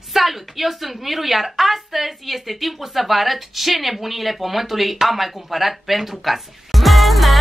Salut! Eu sunt Miru, iar astăzi este timpul să vă arăt ce nebuniile pământului am mai cumpărat pentru casă. Mama,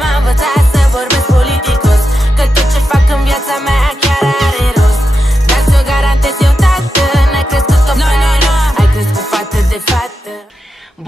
m-a învățat să vorbesc politicos Că tot ce fac în viața mea chiar are rost Dar ți-o garantez eu, tată, n-ai crescut o no, no, no. Ai crescut fată de fată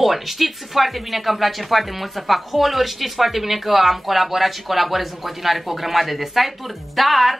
Bun, știți foarte bine că îmi place foarte mult să fac haul-uri, știți foarte bine că am colaborat și colaborez în continuare cu o grămadă de site-uri, dar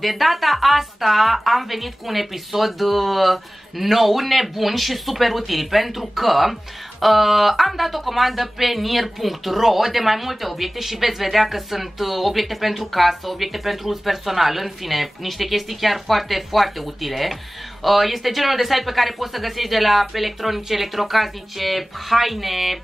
de data asta am venit cu un episod uh, nou, nebun și super util pentru că uh, am dat o comandă pe nier.ro de mai multe obiecte și veți vedea că sunt uh, obiecte pentru casă, obiecte pentru uz personal, în fine, niște chestii chiar foarte, foarte utile. Uh, este genul de site pe care poți să găsești de la electronice, electrocasnice, haine,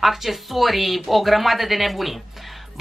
accesorii, o grămadă de nebunii.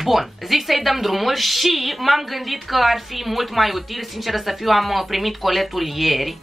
Bun, zic să-i dăm drumul și m-am gândit că ar fi mult mai util, sincer să fiu, am uh, primit coletul ieri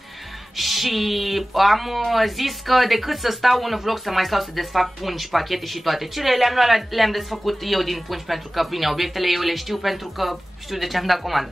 și am uh, zis că decât să stau în vlog să mai stau să desfac pungi, pachete și toate cele, le-am le-am desfăcut eu din pungi pentru că, bine, obiectele eu le știu pentru că știu de ce am dat comandă.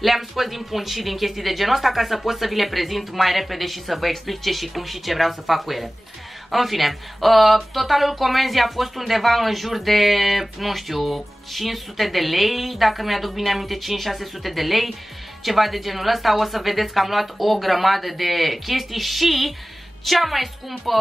Le-am scos din pungi și din chestii de genul ăsta ca să pot să vi le prezint mai repede și să vă explic ce și cum și ce vreau să fac cu ele. În fine, uh, totalul comenzii a fost undeva în jur de, nu știu, 500 de lei, dacă mi-aduc bine aminte 5-600 de lei, ceva de genul ăsta. O să vedeți că am luat o grămadă de chestii și cea mai scumpă,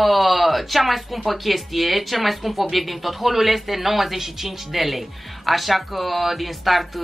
cea mai scumpă chestie, cel mai scump obiect din tot holul este 95 de lei. Așa că din start,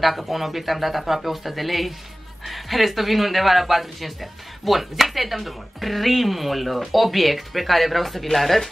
dacă pe un obiect am dat aproape 100 de lei, restul vin undeva la 4500. Bun, zic să-i dăm drumul. Primul obiect pe care vreau să vi-l arăt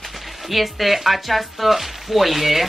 este această folie,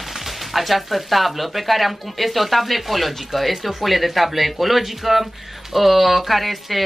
această tablă pe care am este o tablă ecologică. Este o folie de tablă ecologică uh, care este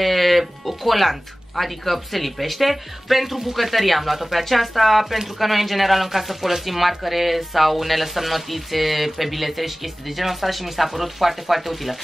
colant adică se lipește. Pentru bucătărie am luat-o pe aceasta, pentru că noi în general în casă folosim marcare sau ne lăsăm notițe pe biletele și chestii de genul ăsta și mi s-a părut foarte, foarte utilă.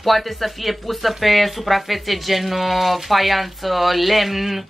Poate să fie pusă pe suprafețe gen uh, faianță, lemn,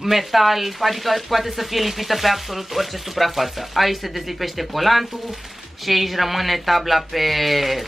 metal, adică poate să fie lipită pe absolut orice suprafață. Aici se dezlipește colantul și aici rămâne tabla pe,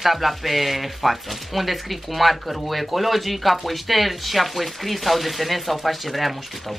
tabla pe față, unde scrii cu markerul ecologic, apoi ștergi și apoi scrii sau desenezi sau faci ce vrea mușchiul tău.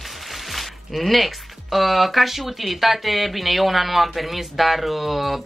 Next, uh, ca și utilitate, bine, eu una nu am permis, dar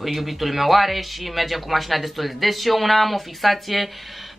uh, iubitul meu are și mergem cu mașina destul de des și eu una am o fixație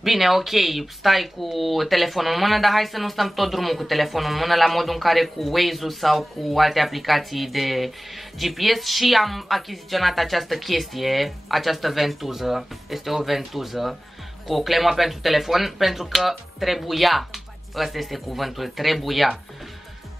Bine, ok, stai cu telefonul în mână, dar hai să nu stăm tot drumul cu telefonul în mână, la modul în care cu Waze-ul sau cu alte aplicații de GPS și am achiziționat această chestie, această ventuză, este o ventuză cu o clemă pentru telefon, pentru că trebuia, ăsta este cuvântul, trebuia.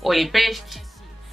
O lipești,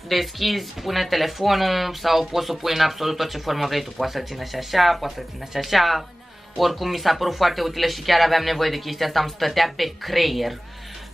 deschizi, pune telefonul sau poți să o pui în absolut orice formă vrei tu, poți să-l țină și așa, poți să-l țină și așa, oricum mi s-a părut foarte utilă și chiar aveam nevoie de chestia asta, îmi stătea pe creier.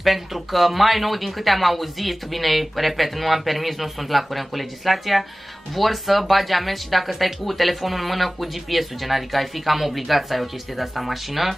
Pentru că mai nou din câte am auzit, bine, repet, nu am permis, nu sunt la curent cu legislația, vor să bage amenzi și dacă stai cu telefonul în mână cu GPS-ul, gen, adică ai fi cam obligat să ai o chestie de asta în mașină.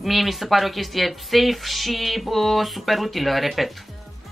Mie mi se pare o chestie safe și bă, super utilă, repet.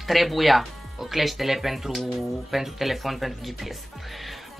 Trebuia cleștele pentru, pentru telefon, pentru GPS.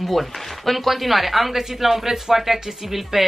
Bun. În continuare, am găsit la un preț foarte accesibil pe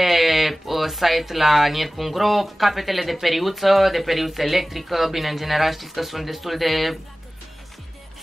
uh, site la nier.ro capetele de periuță, de periuță electrică. Bine, în general știți că sunt destul de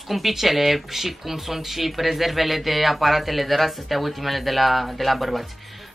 scumpicele și cum sunt și rezervele de aparatele de ras, astea ultimele de la, de la bărbați.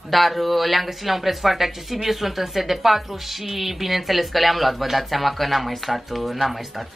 Dar uh, le-am găsit la un preț foarte accesibil, sunt în set de 4 și bineînțeles că le-am luat, vă dați seama că n-am mai stat, uh, n-am mai stat.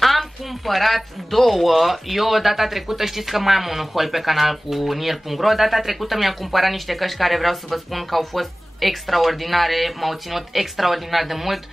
Am cumpărat două, eu data trecută știți că mai am un haul pe canal cu nier.ro, data trecută mi-am cumpărat niște căști care vreau să vă spun că au fost extraordinare, m-au ținut extraordinar de mult,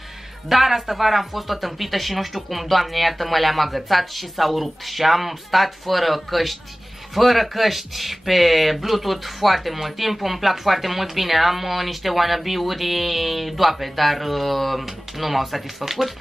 dar asta vara am fost o tâmpită și nu știu cum, doamne, iată-mă, le-am agățat și s-au rupt. Și am stat fără căști fără căști pe Bluetooth foarte mult timp, îmi plac foarte mult bine, am uh, niște wannabe-uri doape, dar uh, nu m-au satisfăcut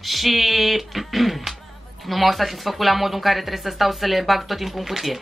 și nu m-au satisfăcut la modul în care trebuie să stau să le bag tot timpul în cutie.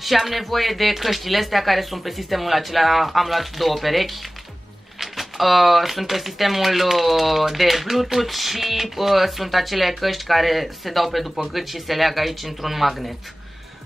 Și am nevoie de căștile astea care sunt pe sistemul acela, am luat două perechi. Uh, sunt pe sistemul uh, de Bluetooth și uh, sunt acele căști care se dau pe după gât și se leagă aici într-un magnet.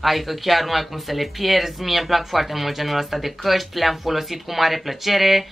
Adică chiar nu ai cum să le pierzi, mie îmi plac foarte mult genul ăsta de căști, le-am folosit cu mare plăcere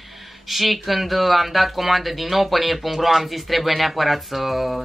și când am dat comandă din nou pe nir.ro am zis trebuie neapărat să,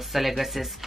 să le găsesc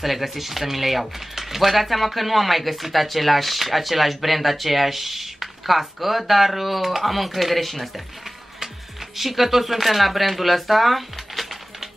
să le găsesc și să mi le iau. Vă dați seama că nu am mai găsit același, același brand, aceeași cască, dar uh, am încredere și în astea. Și că toți suntem la brandul ăsta,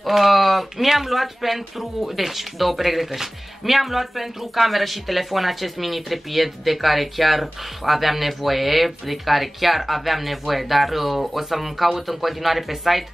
Uh, mi-am luat pentru, deci, două perechi de căști. Mi-am luat pentru cameră și telefon acest mini trepied de care chiar aveam nevoie, de care chiar aveam nevoie, dar uh, o să-mi caut în continuare pe site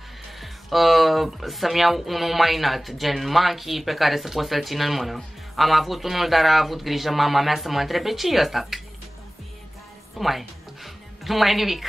uh, să-mi iau unul mai înalt, gen monkey, pe care să pot să-l țin în mână. Am avut unul, dar a avut grijă mama mea să mă întrebe ce e ăsta. Nu mai e. Nu mai e nimic.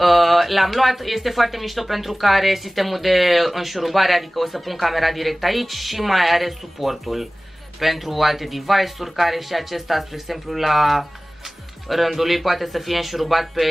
Uh, L-am luat, este foarte mișto pentru că are sistemul de înșurubare, adică o să pun camera direct aici și mai are suportul pentru alte device-uri care și acesta, spre exemplu, la rândul lui poate să fie înșurubat pe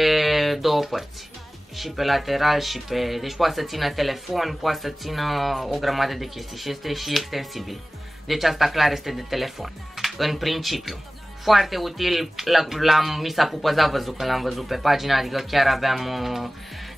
două părți și pe lateral și pe... Deci poate să țină telefon, poate să țină o grămadă de chestii și este și extensibil. Deci asta clar este de telefon, în principiu foarte util, l-am, mi s-a pupăzat văzut când l-am văzut pe pagina, adică chiar aveam uh,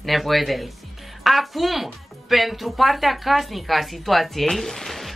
nevoie de el. Acum, pentru partea casnică a situației,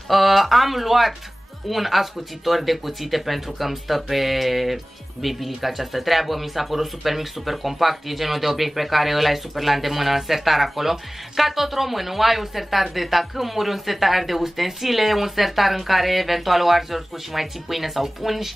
uh, am luat un ascuțitor de cuțite pentru că îmi stă pe bibilic această treabă. Mi s-a părut super mic, super compact. E genul de obiect pe care îl ai super la îndemână în sertar acolo. Ca tot românul, ai un sertar de tacâmuri, un sertar de ustensile, un sertar în care eventual o arzi ori și mai ții pâine sau pungi.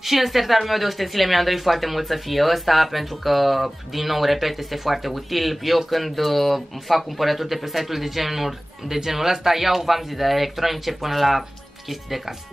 Și în sertarul meu de ustensile mi-am dorit foarte mult să fie ăsta, pentru că, din nou, repet, este foarte util. Eu când uh, fac cumpărături de pe site-ul de genul, de genul ăsta, iau, v-am zis, de electronice până la chestii de casă.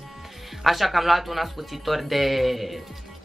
Așa că am luat un ascuțitor de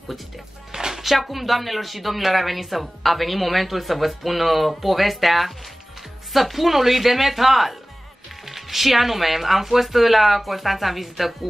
cuțite. Și acum, doamnelor și domnilor, a venit, să, a venit momentul să vă spun uh, povestea săpunului de metal. Și anume, am fost la Constanța în vizită cu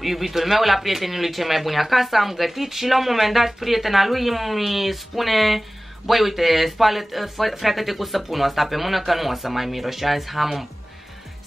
iubitul meu, la prietenii lui cei mai buni acasă, am gătit și la un moment dat prietena lui mi spune Băi, uite, spală, freacă-te cu săpunul ăsta pe mână că nu o să mai miros. Și am zis, ham,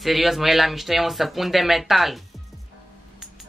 serios, mă, e la mișto, e un săpun de metal.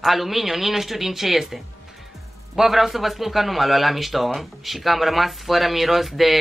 Aluminiu, nici nu știu din ce este. Bă, vreau să vă spun că nu m-a luat la mișto și că am rămas fără miros de,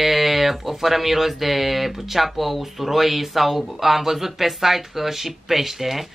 fără miros de ceapă, usturoi sau am văzut pe site că și pește.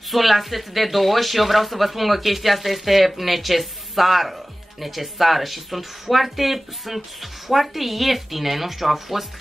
Sunt la set de două și eu vreau să vă spun că chestia asta este necesară. Necesară și sunt foarte, sunt foarte ieftine, nu știu, a fost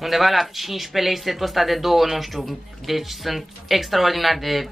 undeva la 15 lei setul ăsta de două, nu știu, deci sunt extraordinar de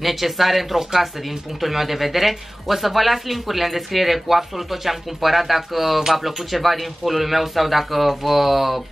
necesare într-o casă din punctul meu de vedere. O să vă las linkurile în descriere cu absolut tot ce am cumpărat dacă v-a plăcut ceva din haul meu sau dacă vă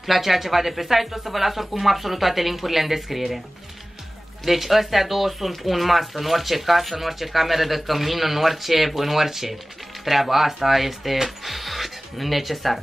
place altceva de pe site. O să vă las oricum absolut toate linkurile în descriere. Deci astea două sunt un must în orice casă, în orice cameră de cămin, în orice, în orice. Treaba asta este necesar.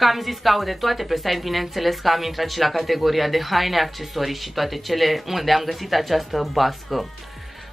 Că am zis că au de toate pe site, bineînțeles că am intrat și la categoria de haine, accesorii și toate cele unde am găsit această bască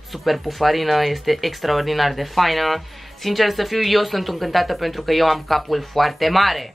super pufarină, este extraordinar de faină. Sincer să fiu, eu sunt încântată pentru că eu am capul foarte mare.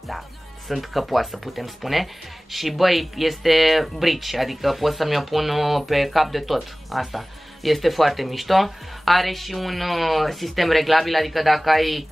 Da, sunt căpoasă, putem spune. Și băi, este brici, adică pot să mi-o pun uh, pe cap de tot asta. Este foarte mișto. Are și un uh, sistem reglabil, adică dacă ai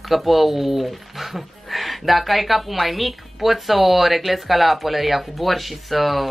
căpăul Dacă ai capul mai mic, poți să o reglezi ca la pălăria cu bor și să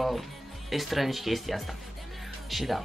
îi strângi chestia asta. Și da,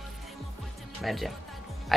merge.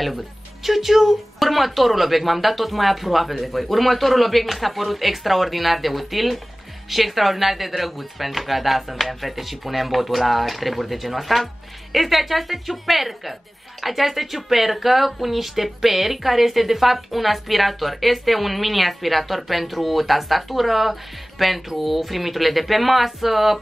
I love it. Ciu-ciu! Următorul obiect, m-am dat tot mai aproape de voi. Următorul obiect mi s-a părut extraordinar de util și extraordinar de drăguț, pentru că da, suntem fete și punem botul la treburi de genul ăsta. Este această ciupercă această ciupercă cu niște peri care este de fapt un aspirator. Este un mini aspirator pentru tastatură, pentru frimiturile de pe masă,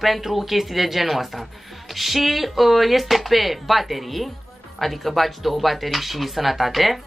pentru chestii de genul ăsta. Și uh, este pe baterii, adică bagi două baterii și sănătate.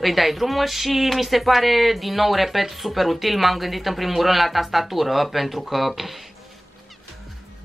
Îi dai drumul și mi se pare, din nou, repet, super util. M-am gândit în primul rând la tastatură, pentru că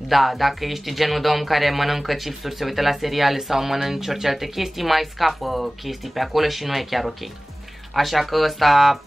da, dacă ești genul de om care mănâncă chipsuri, se uită la seriale sau mănânci orice alte chestii, mai scapă chestii pe acolo și nu e chiar ok. Așa că ăsta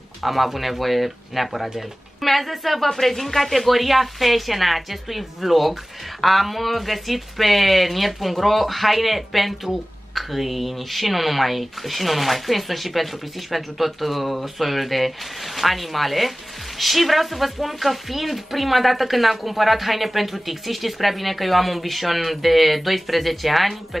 am avut nevoie neapărat de el. Urmează să vă prezint categoria fashion a acestui vlog. Am găsit pe nier.ro haine pentru câini și nu numai, și nu numai câini, sunt și pentru pisici, pentru tot uh, soiul de animale. Și vreau să vă spun că fiind prima dată când am cumpărat haine pentru Tixi, știți prea bine că eu am un bișon de 12 ani pe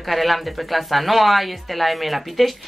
care l-am de pe clasa 9, este la Emei la Pitești,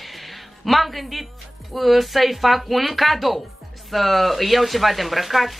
m-am gândit uh, să-i fac un cadou, să iau ceva de îmbrăcat,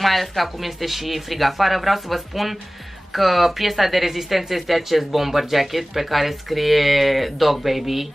mai ales că acum este și frig afară, vreau să vă spun că piesa de rezistență este acest bomber jacket pe care scrie Dog Baby.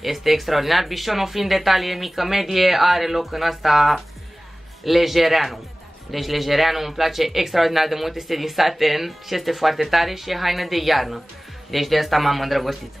Este extraordinar. Bișonul fiind de talie mică medie are loc în asta lejereanu. Deci lejereanu îmi place extraordinar de mult, este din satin și este foarte tare și e haină de iarnă. Deci de asta m-am îndrăgostit.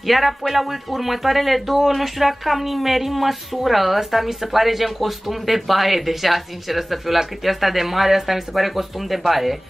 Iar apoi la următoarele două, nu știu dacă am nimerit măsură. Asta mi se pare gen costum de baie deja, sinceră să fiu. La cât e asta de mare, asta mi se pare costum de baie.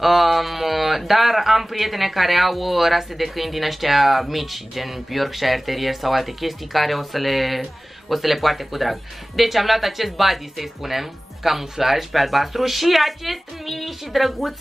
Um, dar am prietene care au rase de câini din ăștia mici, gen Yorkshire Terrier sau alte chestii, care o să le, o să le poarte cu drag. Deci am luat acest body, să-i spunem, camuflaj pe albastru și acest mini și drăguț,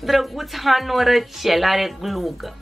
drăguț hanorăcel, are glugă.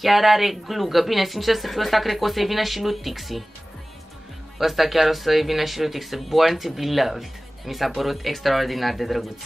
Chiar are glugă. Bine, sincer să fiu, ăsta cred că o să-i vină și lui Tixi. Ăsta chiar o să-i vină și lui Tixi. Born to be loved. Mi s-a părut extraordinar de drăguț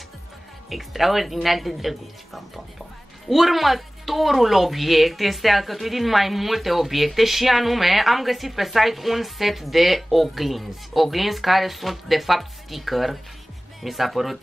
extraordinar de drăguț. Pam, pam, pam. Următorul obiect este alcătuit din mai multe obiecte și anume am găsit pe site un set de oglinzi. Oglinzi care sunt de fapt sticker. Mi s-a părut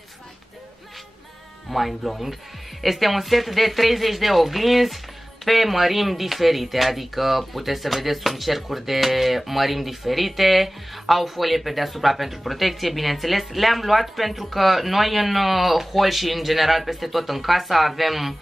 mind-blowing. Este un set de 30 de oglinzi pe mărimi diferite, adică puteți să vedeți sunt cercuri de mărimi diferite, au folie pe deasupra pentru protecție, bineînțeles. Le-am luat pentru că noi în uh, hol și în general peste tot în casă avem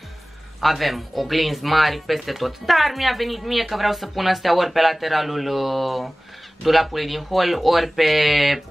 avem oglinzi mari peste tot. Dar mi-a venit mie că vreau să pun astea ori pe lateralul uh, dulapului din hol, ori pe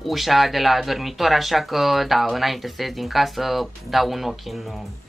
ușa de la dormitor, așa că da, înainte să ies din casă dau un ochi în, uh,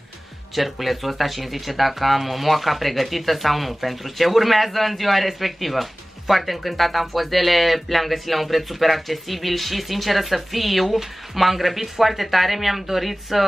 cerculețul ăsta și îmi zice dacă am moaca pregătită sau nu, pentru ce urmează în ziua respectivă. Foarte încântat am fost de ele, le-am găsit la un preț super accesibil și sinceră să fiu, m-am grăbit foarte tare, mi-am dorit să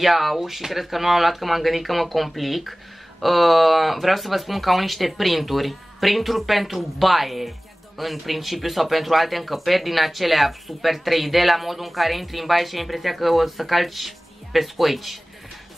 iau și cred că nu am luat că m-am gândit că mă complic. Uh, vreau să vă spun că au niște printuri, printuri pentru baie, în principiu sau pentru alte încăperi din acelea super 3D la modul în care intri în baie și ai impresia că o să calci pe scoici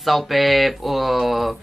sau pe uh,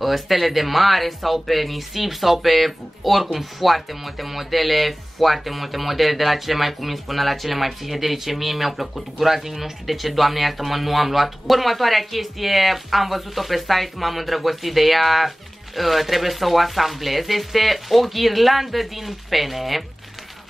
uh, stele de mare sau pe nisip sau pe oricum foarte multe modele, foarte multe modele de la cele mai cumins până la cele mai psihedelice. Mie mi-au plăcut groaznic, nu știu de ce, doamne iartă-mă, nu am luat. Următoarea chestie, am văzut-o pe site, m-am îndrăgostit de ea, uh, trebuie să o asamblez. Este o ghirlandă din pene,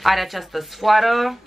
are această sfoară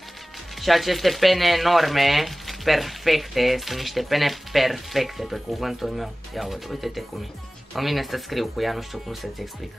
și aceste pene enorme perfecte, sunt niște pene perfecte pe cuvântul meu. Ia uite, uite-te cum e. Îmi vine să scriu cu ea, nu știu cum să-ți explic.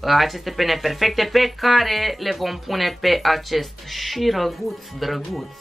Uh, aceste pene perfecte pe care le vom pune pe acest șirăguț drăguț.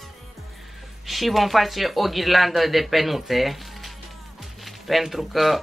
Și vom face o ghirlandă de penuțe. Pentru că,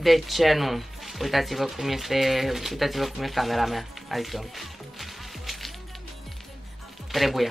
de ce nu? Uitați-vă cum este, uitați-vă cum e camera mea. Adică, trebuie.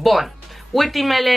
Bun. Ultimele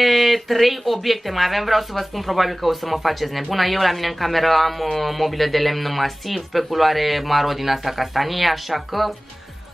trei obiecte mai avem, vreau să vă spun probabil că o să mă faceți nebuna. Eu la mine în cameră am uh, mobilă de lemn masiv pe culoare maro din asta castanie, așa că...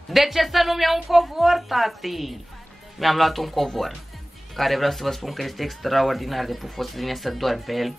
De ce să nu-mi iau un covor, tati? Mi-am luat un covor, care vreau să vă spun că este extraordinar de pufos, vine să dorm pe el.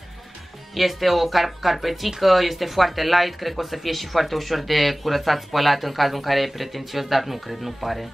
Este o car carpețică, este foarte light, cred că o să fie și foarte ușor de curățat, spălat în cazul în care e pretențios, dar nu cred, nu pare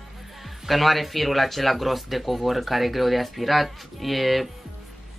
că nu are firul acela gros de covor care e greu de aspirat, e,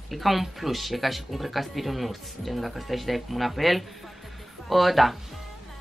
e ca un pluș, e ca și cum cred că aspiri un urs, gen dacă stai și dai cu mâna pe el. Uh, da,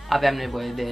aveam nevoie de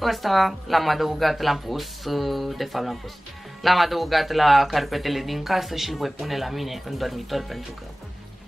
ăsta, l-am adăugat, l-am pus, uh, de fapt l-am pus. L-am adăugat la carpetele din casă și îl voi pune la mine în dormitor pentru că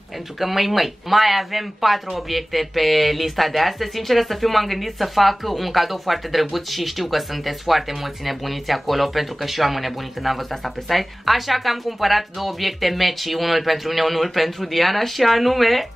pentru că măi măi. Mai avem patru obiecte pe lista de astăzi. Sincer să fiu, m-am gândit să fac un cadou foarte drăguț și știu că sunteți foarte mulți nebuniți acolo pentru că și eu am înnebunit când am văzut asta pe site. Așa că am cumpărat două obiecte meci, unul pentru mine, unul pentru Diana și anume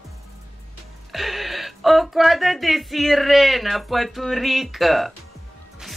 o coadă de sirenă, păturică.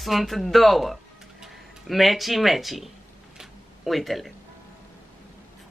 Sunt două. Meci, meci. Uite-le.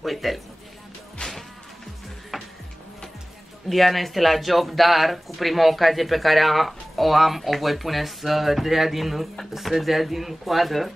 Uite-le. Diana este la job, dar cu prima ocazie pe care o am, o voi pune să dea din, să dea din coadă.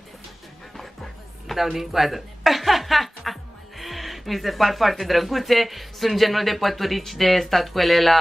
Dau din coadă. mi se par foarte drăguțe, sunt genul de păturici de stat cu ele la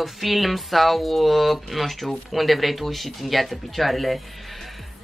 uh, film sau, uh, nu știu, unde vrei tu și îți îngheață picioarele.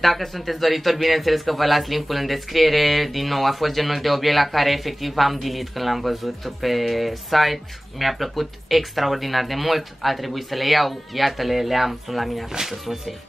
Dacă sunteți doritori, bineînțeles că vă las linkul în descriere. Din nou, a fost genul de obiect la care efectiv am delete când l-am văzut pe site. Mi-a plăcut extraordinar de mult, a trebuit să le iau. Iată-le, le am, sunt la mine acasă, sunt safe.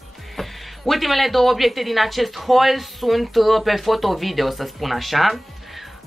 Ultimele două obiecte din acest haul sunt uh, pe foto-video, să spun așa.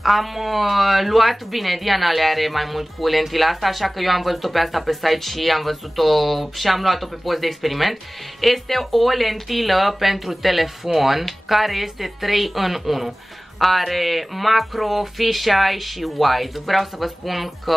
Am uh, luat, bine, Diana le are mai mult cu lentila asta, așa că eu am văzut-o pe asta pe site și am văzut-o și am luat-o pe post de experiment. Este o lentilă pentru telefon care este 3 în 1 are macro, fisheye și wide. Vreau să vă spun că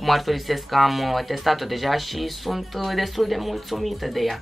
mărturisesc că am uh, testat-o deja și sunt uh, destul de mulțumită de ea.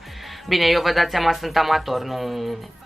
Bine, eu vă dați seama, sunt amator, nu,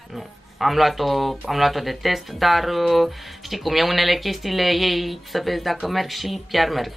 nu am luat-o am luat-o de test, dar uh, știi cum e, unele chestiile ei să vezi dacă merg și chiar merg.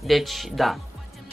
Deci, da,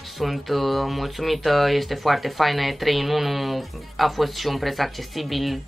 sunt uh, mulțumită, este foarte faină, e 3 în 1, a fost și un preț accesibil,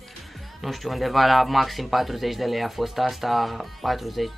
nu știu, undeva la maxim 40 de lei a fost asta, 40,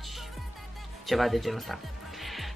ceva de genul ăsta.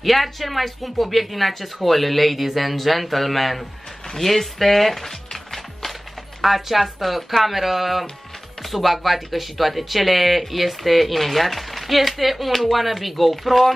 Iar cel mai scump obiect din acest haul, ladies and gentlemen, este această cameră subacvatică și toate cele este imediat. Este un wannabe GoPro.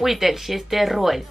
Uite, și este roz.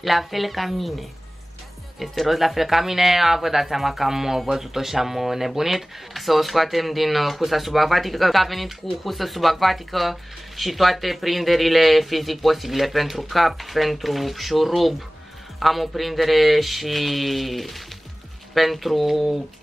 La fel ca mine. Este roz la fel ca mine, a, vă dați seama că am văzut-o și am nebunit. Să o scoatem din husa subacvatică, a venit cu husă subacvatică și toate prinderile fizic posibile pentru cap, pentru șurub. Am o prindere și pentru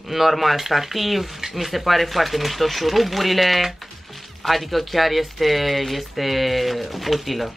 normal stativ. Mi se pare foarte mișto șuruburile, adică chiar este, este utilă.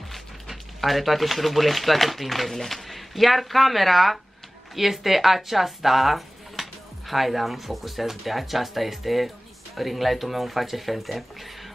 Are toate șuruburile și toate prinderile. Iar camera este aceasta. Hai, da, mă focusează de aceasta este ring light-ul meu îmi face fente.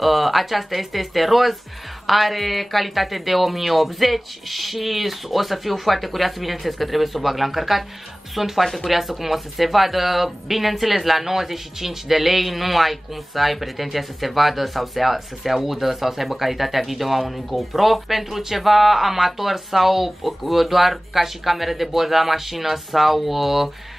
Uh, aceasta este, este roz, are calitate de 1080 și o să fiu foarte curioasă, bineînțeles că trebuie să o bag la încărcat. Sunt foarte curioasă cum o să se vadă. Bineînțeles, la 95 de lei nu ai cum să ai pretenția să se vadă sau să, să se audă sau să aibă calitatea video a unui GoPro. Pentru ceva amator sau uh, doar ca și cameră de bord la mașină sau uh,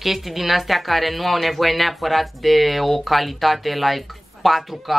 chestii din astea care nu au nevoie neapărat de o calitate like 4K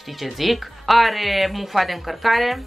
știi ce zic. Are mufa de încărcare,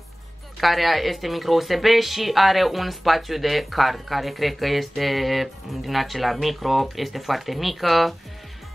care este micro USB și are un spațiu de card, care cred că este din acela micro, este foarte mică,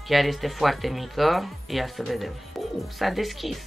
chiar este foarte mică. Ia să vedem. Uh, s-a deschis.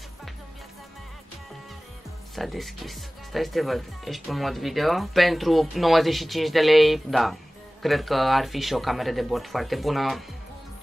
S-a deschis. Stai să te văd. Ești pe mod video. Pentru 95 de lei, da, cred că ar fi și o cameră de bord foarte bună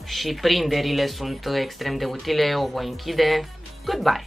și prinderile sunt extrem de utile, o voi închide goodbye.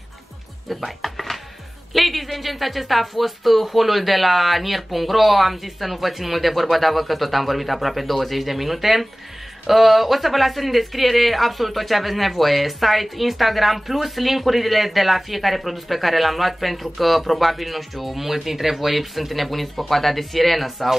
Goodbye. Ladies and gents, acesta a fost uh, holul de la nier.ro Am zis să nu vă țin mult de vorbă, dar văd că tot am vorbit aproape 20 de minute uh, O să vă las în descriere absolut tot ce aveți nevoie. Site, Instagram, plus linkurile de la fiecare produs pe care l-am luat Pentru că probabil, nu știu, mulți dintre voi sunt nebuniți pe coada de sirenă Sau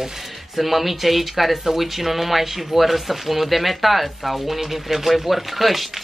sunt mămici aici care să uit și nu numai și vor săpunul de metal Sau unii dintre voi vor căști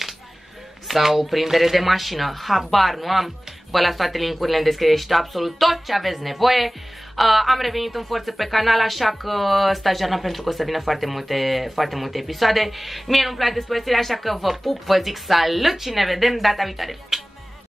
sau prindere de mașină, habar nu am, vă las toate linkurile în descriere și absolut tot ce aveți nevoie. Uh, am revenit în forță pe canal, așa că stați jarna pentru că o să vină foarte multe, foarte multe episoade. Mie nu-mi plac despărțirea, așa că vă pup, vă zic salut și ne vedem data viitoare.